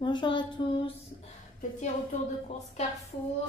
Bonjour à tous, petit retour de course Carrefour.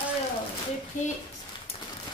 Alors, j'ai pris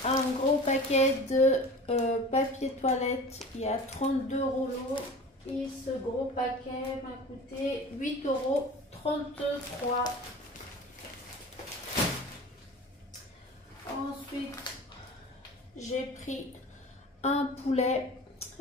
un gros paquet de euh, papier toilette, il y a 32 rouleaux et ce gros paquet m'a coûté 8,33 euros. Ensuite, j'ai pris un poulet,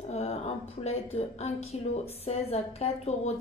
euh, un poulet de 1 kg 16 à 4,18 euros.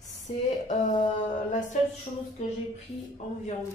C'est euh, la seule chose que j'ai pris en viande.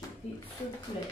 J'ai pris ce poulet.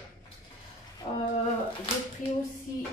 Euh, j'ai pris aussi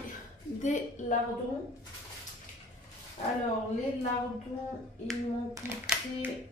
des lardons. Alors, les lardons, ils m'ont coûté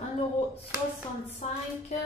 1,65€.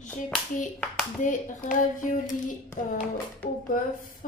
J'ai pris des raviolis euh, au bœuf.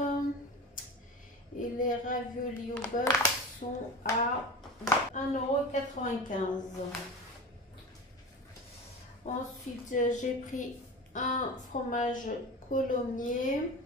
Et les raviolis au bœuf sont à 1,95€. Ensuite, j'ai pris un fromage colomier.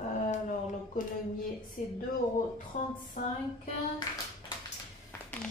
Alors, le colomier, c'est 2,35€.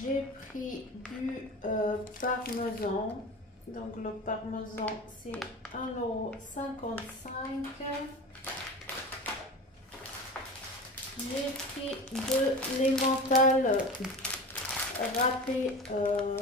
J'ai pris du euh, parmesan. Donc, le parmesan, c'est 1,55€. J'ai pris de l'emmental râpé. Euh,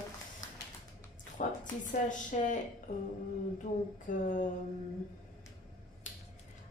trois petits sachets euh, donc euh,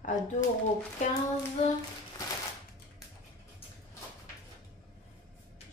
à 2,15 euros.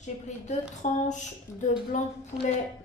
J'ai pris deux tranches de blanc de poulet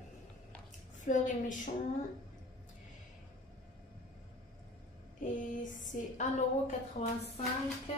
fleury michon et c'est 1,85€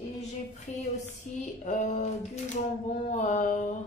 et j'ai pris aussi euh, du jambon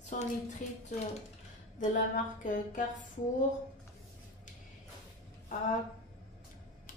sans nitrite de la marque Carrefour à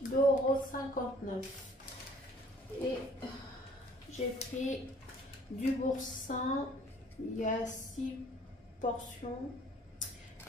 2,59€. Et j'ai pris du boursin. Il y a 6 portions.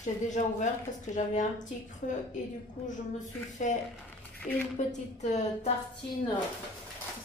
J'ai déjà ouvert parce que j'avais un petit creux et du coup je me suis fait une petite euh, tartine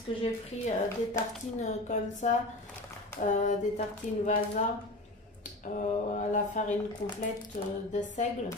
que j'ai pris euh, des tartines comme ça, euh, des tartines Vasa euh, à la farine complète euh, de seigle.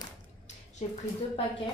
J'ai pris deux paquets.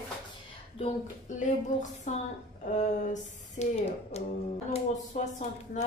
Donc les boursins, euh, c'est 1,69€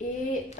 et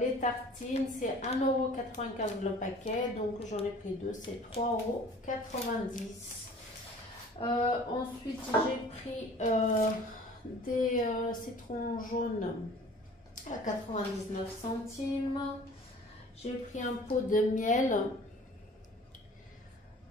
les tartines, c'est 1,95€ le paquet. Donc j'en ai pris deux, c'est 3,90€. ensuite, j'ai pris des citrons jaunes à 99 centimes. J'ai pris un pot de miel.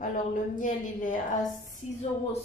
Alors le miel, il est à 6,79 euros.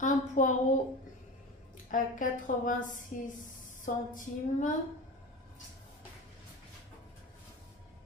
Un poireau à 86 centimes.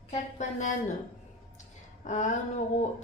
4 bananes à 1,37 euros.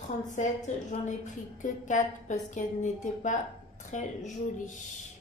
J'en ai pris que 4 parce qu'elles n'étaient pas très jolies.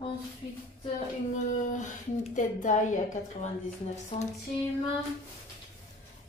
Ensuite, une, tête d'ail à 99 centimes.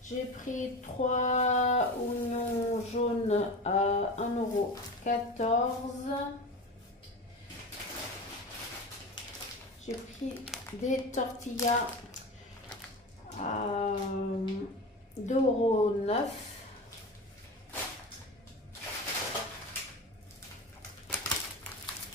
J'ai pris 3 oignons jaunes à 1,14€. J'ai pris des tortillas à 2,09€.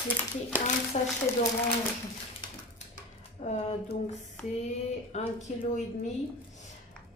J'ai un sachet d'orange. Euh, donc c'est un kg et demi.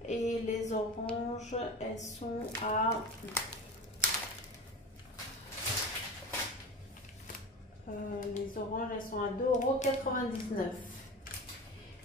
Et les oranges, elles sont à euh, les oranges, elles sont à 2,99 euros.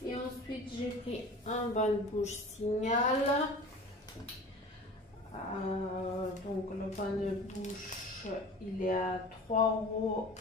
Et ensuite, j'ai pris un bain de bouche signal. Euh, donc le bain de bouche il est à 3,69 euros.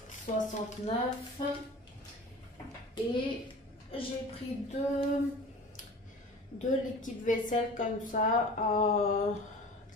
Et j'ai pris deux, deux liquides vaisselle comme ça à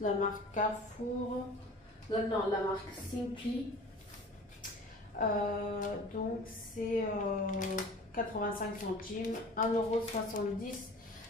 la marque Carrefour. Non, la marque Simply. Euh, donc c'est 85 euh, centimes, 1,70€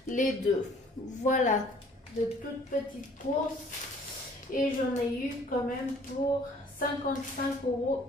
les deux. Voilà, de toutes petites courses. Et j'en ai eu quand même pour 55,88 euros.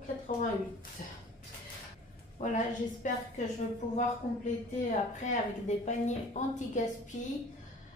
Voilà, j'espère que je vais pouvoir compléter après avec des paniers anti-gaspi.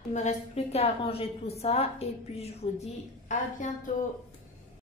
Il me reste plus qu'à arranger tout ça et puis je vous dis à bientôt.